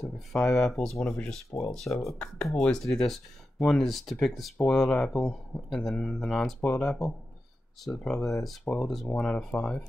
So five apples, one of which is spoiled. So a couple ways to do this. One is to pick the spoiled apple and then the non-spoiled apple. So the probability that spoiled is one out of five.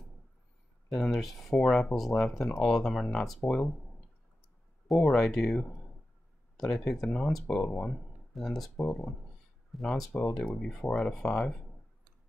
And then there's four apples left and all of them are not spoiled. Or I do that I pick the non-spoiled one and then the spoiled one. Non-spoiled it would be four out of five.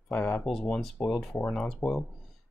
Five apples, one spoiled, four non-spoiled.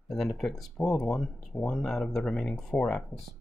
And then to pick the spoiled one, it's one out of the remaining four apples.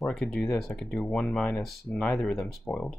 Or I could do this, I could do one minus neither of them spoiled.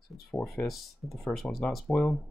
So it's four fifths that the first one's not spoiled,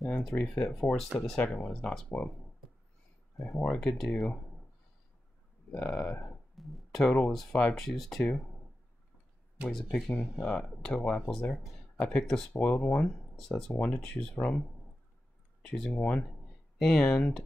and three fourths that the second one is not spoiled. Okay, or I could do uh, total is five choose two. Ways of picking uh, total apples there. I picked the spoiled one, so that's one to choose from. Choosing one, and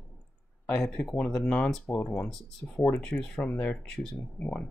I pick one of the non-spoiled ones, so four to choose from there, choosing one.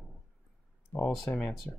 All same answer.